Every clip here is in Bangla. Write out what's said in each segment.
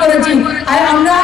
করেছি। আর আমরা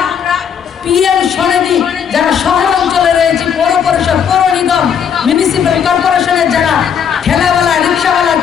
যারা শহর অঞ্চলে রয়েছে, পৌর পরিষদ, পৌর নিগম মিউনিসিপ্যাল কর্পোরেশনের যারা ঠেলাওয়ালা, রিক্সাওয়ালা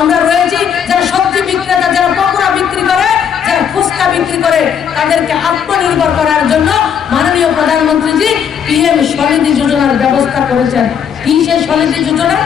আমরা রয়েছি, যারা সবজি বিক্রেতা, যারা পকোড়া বিক্রি করে, যারা ফুচকা বিক্রি করে, তাদেরকে আত্মনির্ভর করার জন্য মাননীয় প্রধানমন্ত্রীজি পিএম স্বনিধি যোজনার ব্যবস্থা করেছেন। কি সেই স্বনিধি যোজনা?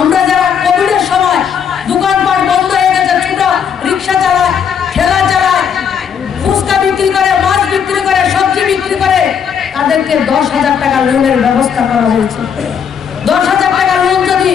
আমরা যারা হাজার টাকা লোনের ব্যবস্থা করা হয়েছে। দশ হাজার টাকা লোন যদি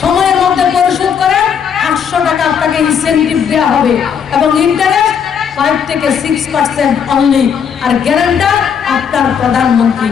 সময়ের মধ্যে পরিশোধ করে, আটশো টাকা আপনাকে ইনসেন্টিভ দেওয়া হবে এবং ইন্টারেস্ট ফাইভ থেকে সিক্স পার্সেন্ট অনলি আর গ্যারান্টার আপনার প্রধানমন্ত্রী।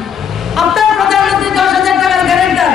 আপনার প্রধানমন্ত্রী দশ হাজার টাকার গ্যারান্টার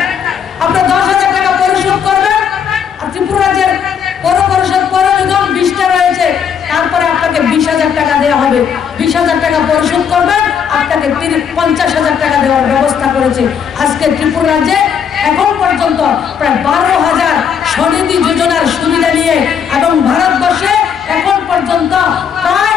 আপনার দশ হাজার টাকা পরিশোধ করবেন আর ত্রিপুরা রাজ্যের পৌর পরিষদ পৌর নিগম বিশটা রয়েছে। তারপরে আপনাকে বিশ হাজার টাকা দেওয়া হবে। বিশ হাজার টাকা পরিশোধ করবেন আপনাকে তিরিশ পঞ্চাশ হাজার টাকা দেওয়ার ব্যবস্থা করেছে আজকে ত্রিপুরা রাজ্যে এখন পর্যন্ত প্রায় বারো হাজার স্বনিধি যোজনার সুবিধা নিয়ে এবং ভারতবর্ষে এখন পর্যন্ত প্রায়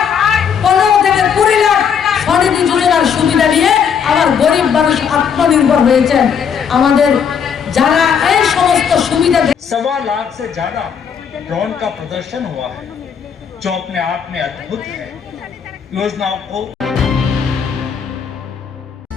পনেরো থেকে কুড়ি লাখ স্বনিধি যোজনার সুবিধা নিয়ে আমার গরিব মানুষ আত্মনির্ভর হয়েছেন আমাদের যারা এই সমস্ত সুবিধা सवा लाख से ज्यादा ड्रोन का प्रदर्शन हुआ है जो अपने आप में अद्भुत है योजनाओं को